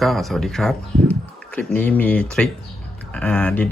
ก็สวัสดีครับ คลิปนี้มีทริค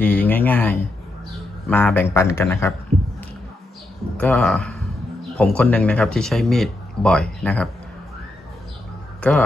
ดีๆ ง่ายๆ มาแบ่งปันกันนะครับ ก็ผมคนหนึ่งนะครับที่ใช้มีดบ่อยนะครับ ก็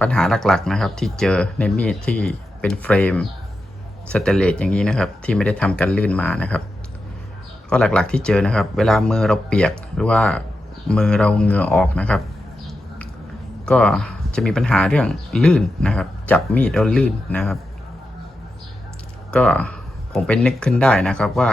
ปัญหาหลักๆนะครับที่เจอในมีดที่เป็นเฟรมสเตเลสอย่างนี้นะครับ ที่ไม่ได้ทำกันลื่นมานะครับ ก็หลักๆที่เจอนะครับ เวลามือเราเปียกหรือว่ามือเราเหงื่อออกนะครับ ก็ จะมีปัญหาเรื่องลื่นนะครับ จับมีดแล้วลื่นนะครับ ก็ผมเป็นนึกขึ้นได้นะครับว่า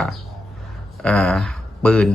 ปืน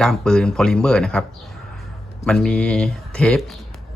ด้ามปืนโพลิเมอร์นะครับ มันมีเทป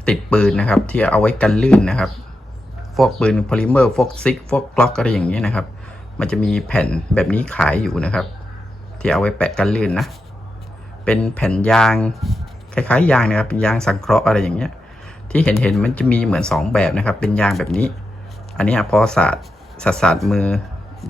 ติดปืนนะครับ ที่เอาไว้กันลื่นนะครับพวกปืนโพลิเมอร์พวกซิกพวกกล็อกอะไรอย่างเงี้ยนะครับ มันจะมีแผ่นแบบนี้ขายอยู่นะครับ ที่เอาไว้แปะกันลื่นนะ เป็นแผ่นยางคล้ายๆยางนะครับเป็นยางสังเคราะห์อะไรอย่างเงี้ย ที่เห็นเห็นมันจะมีเหมือน 2 แบบนะครับ เป็นยางแบบนี้ อันนี้พอสาดสาดสาดมือ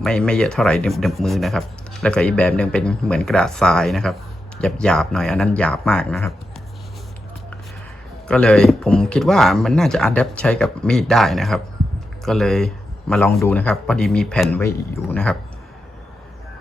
ไม่ไม่เยอะเท่าไหร่ดึบดึบมือนะครับ แล้วก็อีกแบบหนึ่งเป็นเหมือนกระดาษทรายนะครับหยาบหยาบหน่อยอันนั้นหยาบมากนะครับ ก็เลยผมคิดว่ามันน่าจะอัดแอปใช้กับมีดได้นะครับ ก็เลยมาลองดูนะครับพอดีมีแผ่นไว้อยู่นะครับ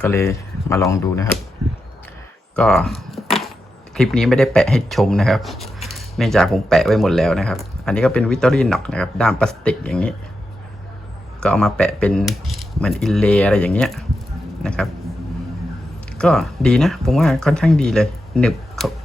ก็เลยมาลองดูนะครับ ก็คลิปนี้ไม่ได้แปะให้ชมนะครับ เนื่องจากผมแปะไว้หมดแล้วนะครับ อันนี้ก็เป็นวิตอรี่น็อกนะครับ ด้ามพลาสติกอย่างนี้ ก็เอามาแปะเป็นเหมือนอินเลย์อะไรอย่างเงี้ยนะครับ ก็ดีนะ ผมว่าค่อนข้างดีเลย หนึบ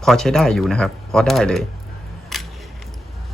พอใช้ได้อยู่นะครับ พอได้เลย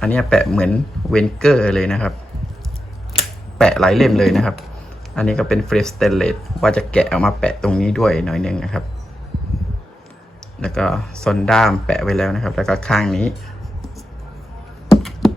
อันนี้แปะเหมือนเวนเกอร์เลยนะครับ แปะหลายเล่มเลยนะครับ อันนี้ก็เป็นเฟรสเตนเลสว่าจะแกะออกมาแปะตรงนี้ด้วยหน่อยหนึงนะครับ แล้วก็ซนด้ามแปะไว้แล้วนะครับ แล้วก็ข้างนี้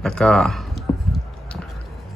แล้วก็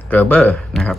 เกอร์เบอร์นะครับ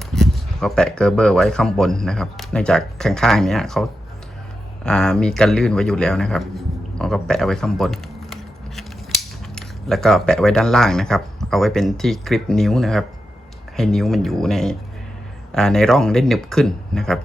ก็แปะเกอร์เบอร์ไว้ข้างบนนะครับ เนื่องจากข้างๆนี้เขาามีกันลื่นไว้อยู่แล้วนะครับเราก็แปะไว้ข้างบน แล้วก็แปะไว้ด้านล่างนะครับ เอาไว้เป็นที่กริปนิ้วนะครับ ให้นิ้วมันอยู่ในในร่องได้หนึบขึ้นนะครับ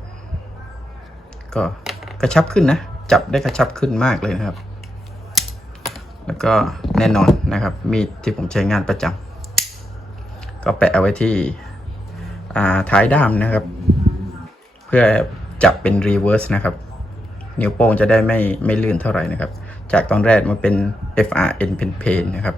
ก็กระชับขึ้นนะ จับได้กระชับขึ้นมากเลยนะครับ แล้วก็แน่นอนนะครับ มีดที่ผมใช้งานประจำ ก็แปะเอาไว้ที่ท้ายด้ามนะครับ เพื่อจับเป็นรีเวิร์สนะครับ นิ้วโป้งจะได้ไม่ไม่ลื่นเท่าไหร่นะครับ จากตอนแรกมันเป็น FRN เป็นเพนนะครับ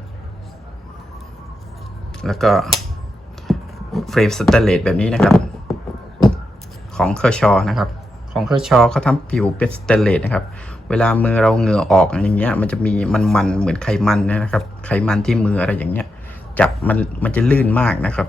แล้วก็เฟรมสเตเลสแบบนี้นะครับ ของเคอร์ชอนะครับ ของเคอร์ชอเขาทำผิวเป็นสเตเลสนะครับ เวลามือเราเหงื่อออกอย่างเงี้ยมันจะมีมันมันๆเหมือนไขมันนะครับ ไขมันที่มืออะไรอย่างเงี้ย จับมันมันจะลื่นมากนะครับ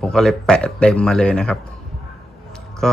ผมก็เลยแปะเต็มมาเลยนะครับ ก็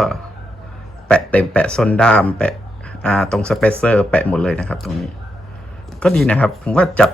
แปะเต็มแปะส้นด้ามแปะอ่าตรงสเปเซอร์แปะหมดเลยนะครับ ตรงนี้ ก็ดีนะครับ ผมว่าจับ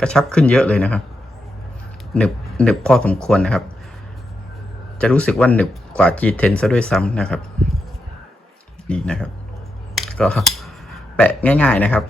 กระชับขึ้นเยอะเลยนะครับหนึบหนึบพอสมควรนะครับ จะรู้สึกว่าหนึบกว่า G10 ซะด้วยซ้ำนะครับ นี่นะครับ ก็แปะง่าย ๆนะครับ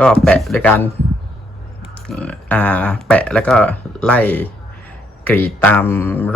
ก็แปะโดยการ อ่าแปะแล้วก็ไล่กรีดตาม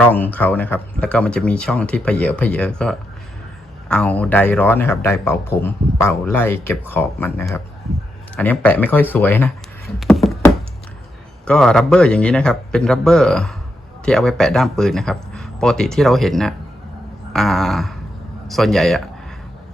ร่องเขานะครับ แล้วก็มันจะมีช่องที่เพเยอะเพเยอะก็เอาไดร้อนนะครับไดเป่าผม เป่าไล่เก็บขอบมันนะครับ อันนี้แปะไม่ค่อยสวยนะ ก็รับเบอร์อย่างนี้นะครับ เป็นรับเบอร์ที่เอาไว้แปะด้ามปืนนะครับปกติที่เราเห็นนะอ่า ส่วนใหญ่อะ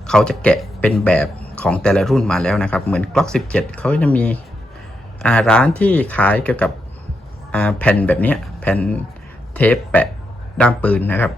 เขาจะแกะเป็นแบบของแต่ละรุ่นมาแล้วนะครับ เหมือน Glock 17เขาจะมี ร้านที่ขายเกี่ยวกับแผ่นแบบนี้แผ่นเทปแปะด้ามปืนนะครับ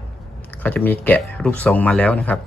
เขาจะมีแกะรูปทรงมาแล้วนะครับ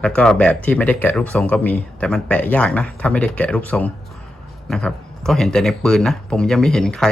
แล้วก็แบบที่ไม่ได้แกะรูปทรงก็มี แต่มันแปะยากนะ ถ้าไม่ได้แกะรูปทรงนะครับ ก็เห็นแต่ในปืนนะ ผมยังไม่เห็นใคร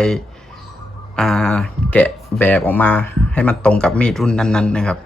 แกะแบบออกมาให้มันตรงกับมีดรุ่นนั้น ๆ นะครับ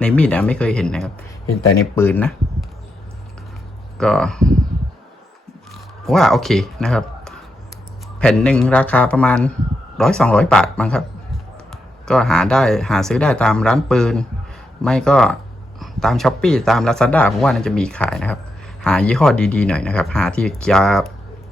ในมีดนะไม่เคยเห็นนะครับ เห็นแต่ในปืนนะ ก็ว่าโอเคนะครับ แผ่นหนึ่งราคาประมาณร้อยสองร้อยบาทมั้งครับ ก็หาได้หาซื้อได้ตามร้านปืน ไม่ก็ตามช้อปปีตาม Lazada ผมว่าน่าจะมีขายนะครับ หายี่ห้อดีๆหน่อยนะครับ หาที่กาว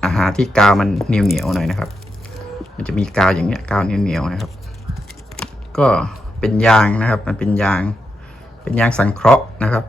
อาหารที่กาวมันเหนียวเหนียวๆหน่อยนะครับ มันจะมีกาวอย่างเงี้ยกาวเหนียวเหนียวๆนะครับ ก็เป็นยางนะครับ มันเป็นยาง เป็นยางสังเคราะห์นะครับ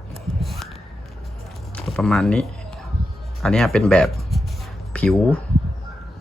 ประมาณนี้ อันนี้เป็นแบบผิว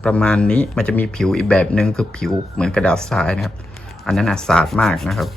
ประมาณนี้มันจะมีผิวอีกแบบหนึ่งคือผิวเหมือนกระดาษทรายนะครับ อันนั้นอะสาดมากนะครับ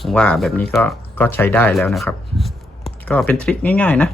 ผมว่าแบบนี้ก็ก็ใช้ได้แล้วนะครับ ก็เป็นทริคง่ายๆนะ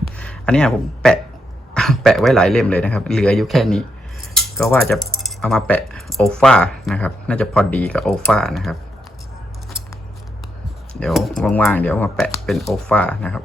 อันนี้ผมแปะแปะไว้หลายเล่มเลยนะครับ เหลืออยู่แค่นี้ ก็ว่าจะเอามาแปะโอฟานะครับ น่าจะพอดีกับโอฟานะครับ เดี๋ยวว่างๆเดี๋ยวมาแปะเป็นโอฟานะครับ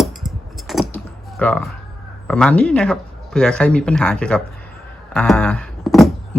ก็ประมาณนี้นะครับ เผื่อใครมีปัญหาเกี่ยวกับอ่า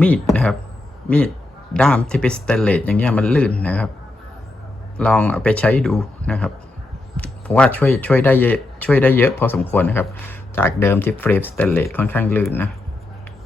มีดนะครับ มีดด้ามที่เป็นสเตนเลสอย่างเงี้ยมันลื่นนะครับ ลองเอาไปใช้ดูนะครับผมว่าช่วยช่วยได้เยอะช่วยได้เยอะพอสมควรนะครับ จากเดิมที่เฟรมสเตนเลสค่อนข้างลื่นนะ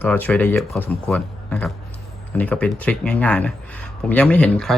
ก็ช่วยได้เยอะพอสมควรนะครับ อันนี้ก็เป็นทริคง่ายๆนะผมยังไม่เห็นใคร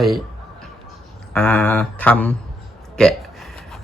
ทำแกะ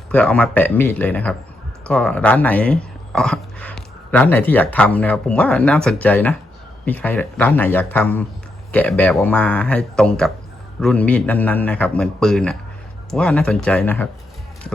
เพื่อเอามาแปะมีดเลยนะครับ ก็ร้านไหนร้านไหนที่อยากทำนะครับ ผมว่าน่าสนใจนะ มีใครร้านไหนอยากทำแกะแบบออกมาให้ตรงกับรุ่นมีดนั้นๆนะครับ เหมือนปืนอะ่ะว่าน่าสนใจนะครับ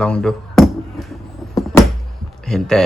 ลองดู เห็นแต่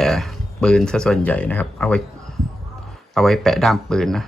ปืนซะส่วนใหญ่นะครับ เอาไว้ เอาไว้แปะด้ามปืนนะ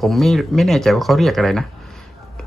ผมไม่ไม่แน่ใจว่าเขาเรียกอะไรนะ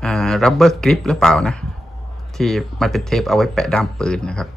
อ่า rubber grip หรือเปล่านะ ที่มันเป็นเทปเอาไว้แปะด้ามปืนนะครับ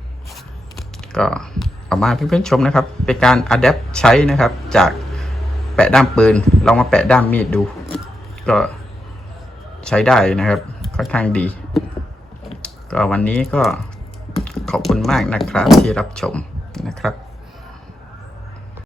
ก็เอามาเพื่อนๆชมนะครับ เป็นการอัดแอปใช้นะครับจาก ปะด้ามปืนลองมาแปะด้ามมีดดู ก็ใช้ได้นะครับค่อนข้างดี ก็วันนี้ก็ขอบคุณมากนะครับที่รับชมนะครับ